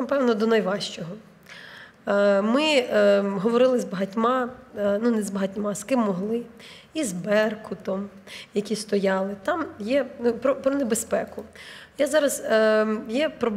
напевно, до найважчого. Е, Ми е, говорили з багатьма, е, ну не з багатьма, з ким могли, і з Беркутом, які стояли. Там є ну, про, про небезпеку. Я зараз є про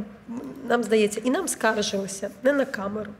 нам здається, і нам скаржилися не на камеру.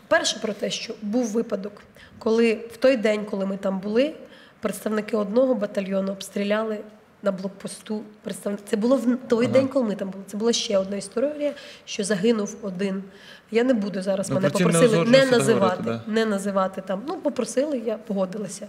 По-перше, про те, що був випадок, коли в той день, коли ми там були, представники одного батальйону обстріляли на блокпосту представник. Це було в той Ага. день, коли ми там були. Це була ще одна історія, що загинув один. Я не буду зараз Ну, мене попросили не називати, договорити, да. не називати там. Ну, попросили, я погодилася.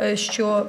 Е, Що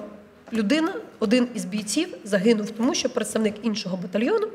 людина, один із бійців, загинув, тому що представник іншого батальйону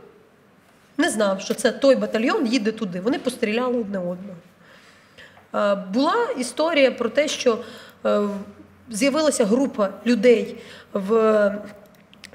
не знав, що це той батальйон їде туди. Вони постріляли одне одного. Е, Була історія про те, що е, з'явилася група людей в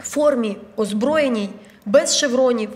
формі озброєній, без шевронів.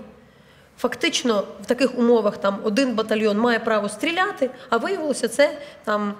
Фактично, в таких умовах там один батальйон має право стріляти, а виявилося це там,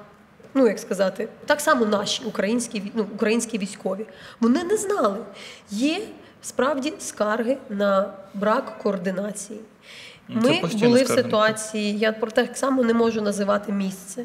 ну як сказати, так само наші українські, ну, українські військові. Вони не знали. Є справді скарги на брак координації. Ну, це Ми були в ситуації, я про так само не можу називати місце,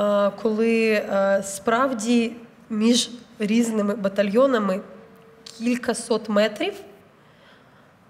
е, коли е, справді між різними батальйонами кількасот метрів.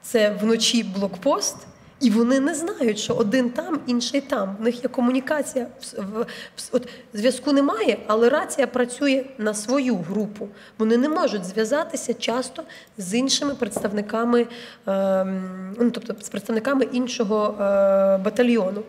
Це вночі блокпост, і вони не знають, що один там, інший там. В них є комунікація. В- От зв'язку немає, але рація працює на свою групу. Вони не можуть зв'язатися часто з іншими представниками, ем, ну тобто з представниками іншого е, батальйону.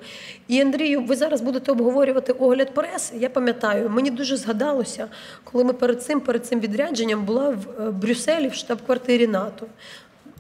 І Андрію, ви зараз будете обговорювати огляд преси. Я пам'ятаю, мені дуже згадалося, коли ми перед цим, перед цим відрядженням була в е, Брюсселі в штаб-квартирі НАТО.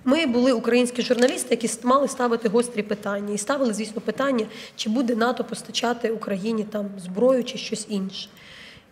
Ми були українські журналісти, які мали ставити гострі питання. І ставили, звісно, питання, чи буде НАТО постачати Україні там зброю чи щось інше.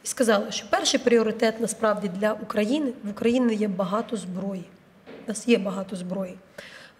І сказали, що перший пріоритет насправді для України в Україні є багато зброї. У нас є багато зброї.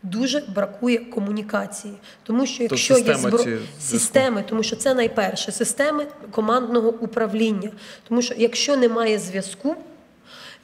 Дуже бракує комунікації, тому що Тобто якщо є система збро... системи, тому що це найперше системи командного управління. Тому що якщо немає зв'язку,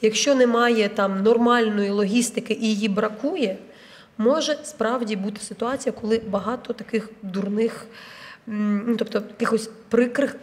якщо немає там нормальної логістики і її бракує, може справді бути ситуація, коли багато таких дурних. Ну, тобто якихось прикрих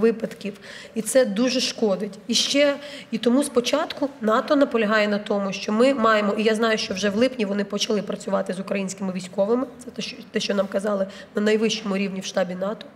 випадків, і це дуже шкодить. І ще і тому спочатку НАТО наполягає на тому, що ми маємо, і я знаю, що вже в липні вони почали працювати з українськими військовими. Це те, що нам казали на найвищому рівні в штабі НАТО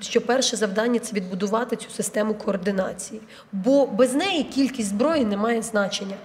що перше завдання це відбудувати цю систему координації. Бо без неї кількість зброї не має значення.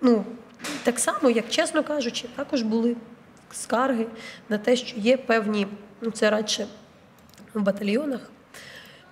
Ну, так само, як чесно кажучи, також були скарги на те, що є певні, ну це радше в батальйонах.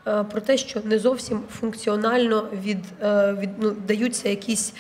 е, Про те, що не зовсім функціонально від, е, від ну, даються якісь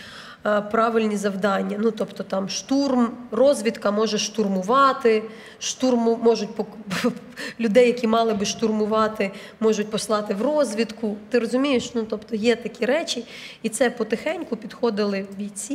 правильні завдання. Ну, тобто там штурм, розвідка може штурмувати, штурму можуть пок- людей, які мали би штурмувати, можуть послати в розвідку. Ти розумієш? Ну тобто є такі речі, і це потихеньку підходили бійці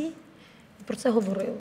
і про це говорили.